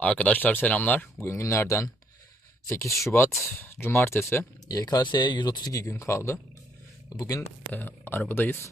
Arkadaşlar selamlar. Bugün günlerden 8 Şubat Cumartesi. YKS'ye 132 gün kaldı. Bugün e, arabadayız.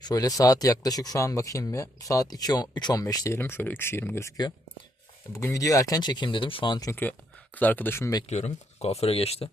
Şöyle saat yaklaşık şu an bakayım bir. Saat 2 3.15 diyelim. Şöyle 3.20 gözüküyor. Bugün videoyu erken çekeyim dedim. Şu an çünkü kız arkadaşımı bekliyorum. Kuaföre geçti.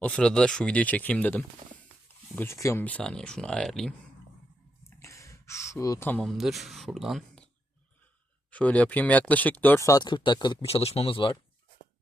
O sırada da şu videoyu çekeyim dedim. Gözüküyor mu bir saniye şunu ayarlayayım. Şu tamamdır. Şuradan Şöyle yapayım. Yaklaşık 4 saat 40 dakikalık bir çalışmamız var.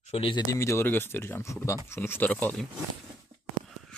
Şöyle izlediğim videoları göstereceğim şuradan. Şunu şu tarafa alayım.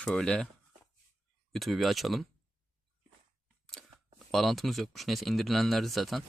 Şöyle YouTube'u bir açalım. Bağlantımız yokmuş. Neyse indirilenlerdi zaten.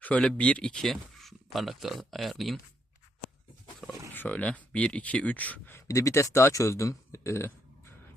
Şöyle 1 2 şu parlaklığı ayarlayayım. Şöyle 1 2 3 bir de bir test daha çözdüm. Ee,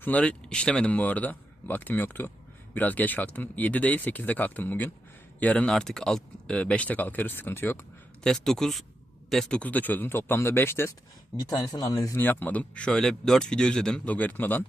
şunları işlemedim bu arada. Vaktim yoktu. Biraz geç kalktım. 7 değil 8'de kalktım bugün. Yarın artık alt, 5'te kalkarız sıkıntı yok. Test 9 test 9'da çözdüm. Toplamda 5 test. Bir tanesinin analizini yapmadım. Şöyle 4 video izledim logaritmadan.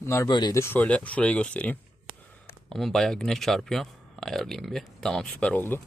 Bunlar böyleydi. Şöyle şurayı göstereyim. Ama bayağı güneş çarpıyor. Ayarlayayım bir. Tamam süper oldu.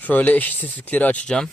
Şöyle eşitsizlikleri açacağım.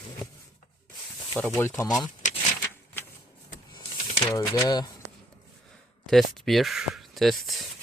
Parabol tamam. Şöyle test 1, test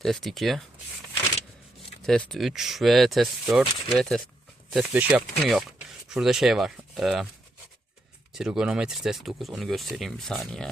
test 2, test 3 ve test 4 ve test test 5 yaptık mı yok. Şurada şey var. E, trigonometri test 9 onu göstereyim bir saniye.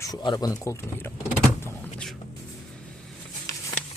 Şu arabanın koltuğunu girelim. Tamamdır.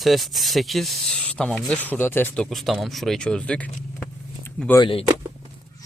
Test 8 tamamdır. Şurada test 9 tamam. Şurayı çözdük. Böyleydi.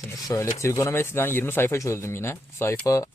Şunu şöyle trigonometriden 20 sayfa çözdüm yine. Sayfa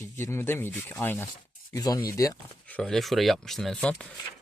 120'de miydik? Aynen. 117. Şöyle şurayı yapmıştım en son.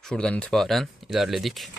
Şuradan itibaren ilerledik.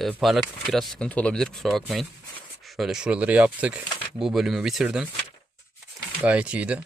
Ee, parlaklık biraz sıkıntı olabilir kusura bakmayın. Şöyle şuraları yaptık. Bu bölümü bitirdim. Gayet iyiydi.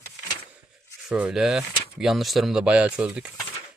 Şöyle yanlışlarımı da bayağı çözdük.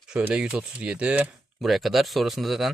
Şöyle 137 buraya kadar. Sonrasında zaten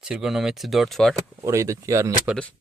trigonometri 4 var. Orayı da yarın yaparız.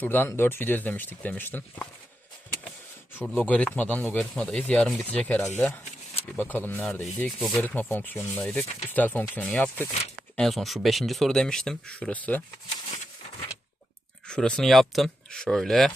Şuradan 4 video izlemiştik demiştim. Şu logaritmadan logaritmadayız. Yarın bitecek herhalde. Bir bakalım neredeydik. Logaritma fonksiyonundaydık. Üstel fonksiyonu yaptık. En son şu 5. soru demiştim. Şurası. Şurasını yaptım. Şöyle.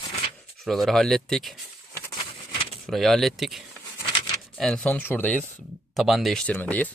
Şuraları hallettik. Şurayı hallettik. En son şuradayız. Taban değiştirmedeyiz.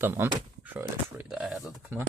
Tamam. Şöyle şurayı da ayarladık mı?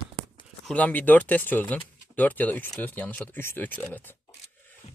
Şuradan bir 4 test çözdüm. 4 ya da 3'tü. Yanlış hatırladım. 3'tü 3 evet.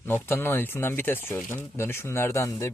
Noktanın analitinden bir test çözdüm. Dönüşümlerden de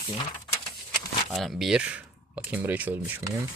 bakayım. Aynen 1. Bakayım burayı çözmüş müyüm?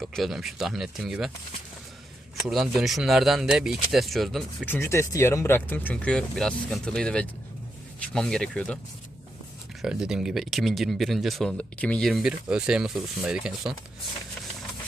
Yok çözmemişim tahmin ettiğim gibi. Şuradan dönüşümlerden de bir iki test çözdüm. Üçüncü testi yarım bıraktım çünkü biraz sıkıntılıydı ve çıkmam gerekiyordu. Şöyle dediğim gibi 2021. sorunda 2021 ÖSYM sorusundaydık en son.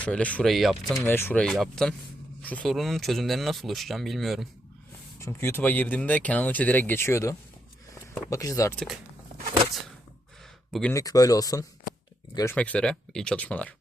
Şöyle şurayı yaptım ve şurayı yaptım. Şu sorunun çözümlerine nasıl ulaşacağım bilmiyorum. Çünkü YouTube'a girdiğimde Kenan Hoca direkt geçiyordu. Bakacağız artık. Evet. Bugünlük böyle olsun. Görüşmek üzere. İyi çalışmalar.